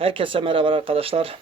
Herkese merhaba arkadaşlar.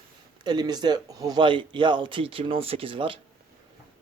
Elimizde Huawei Y6 2018 var.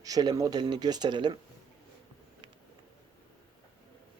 Şöyle modelini gösterelim.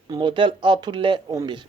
Model A2L 11.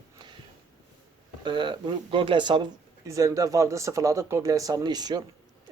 Ee, bunu Google hesabı üzerinde vardı. Sıfırladık. Google hesabını istiyor.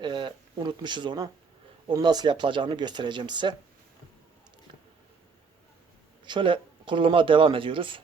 Ee, unutmuşuz onu. Onu nasıl yapılacağını göstereceğim size. Şöyle kuruluma devam ediyoruz.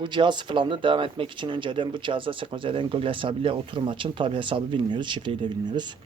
Bu cihaz sıfırlandı. Devam etmek için önceden bu cihaza sekmezeden Google hesabıyla oturum açın. Tabi hesabı bilmiyoruz. Şifreyi de bilmiyoruz.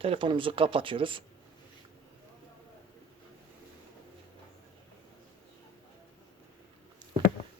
Telefonumuzu kapatıyoruz.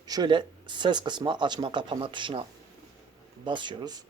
Şöyle ses kısmı açma kapama tuşuna basıyoruz.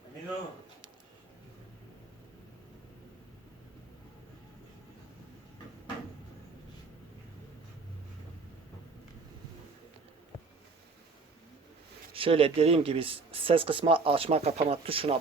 Şöyle dediğim gibi ses kısmı açma kapama tuşuna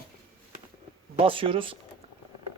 basıyoruz.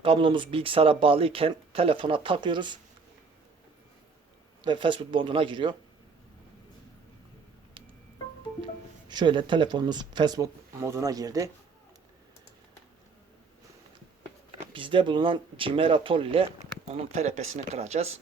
Kablomuz bilgisayara bağlıyken telefona takıyoruz. Ve Facebook moduna giriyor. Şöyle telefonumuz Facebook moduna girdi. Bizde bulunan Cimeratol ile onun PRP'sini kıracağız.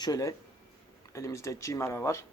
Şöyle elimizde Gmail var.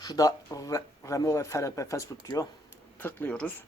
Şurada Re- Remove FRP Facebook diyor. Tıklıyoruz.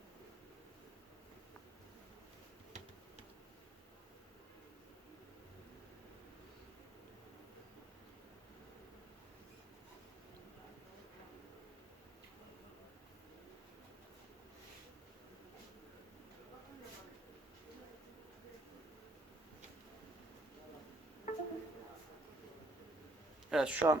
Evet şu an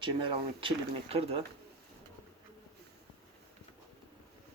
Cimera'nın kilidini kırdı.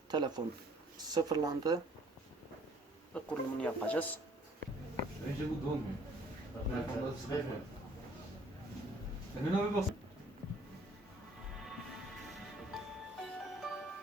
Telefon sıfırlandı. Ve kurulumunu yapacağız. Önce bu dolmuyor. Telefonda abi bas.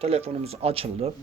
Telefonumuz açıldı.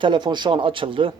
Telefon şu an açıldı.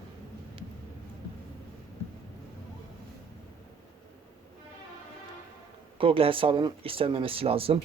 Google hesabının istenmemesi lazım.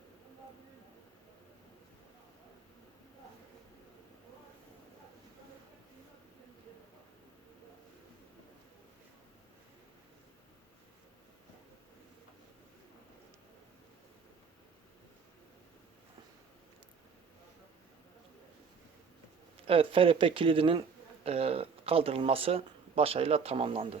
Evet, FRP kilidinin e, kaldırılması başarıyla tamamlandı.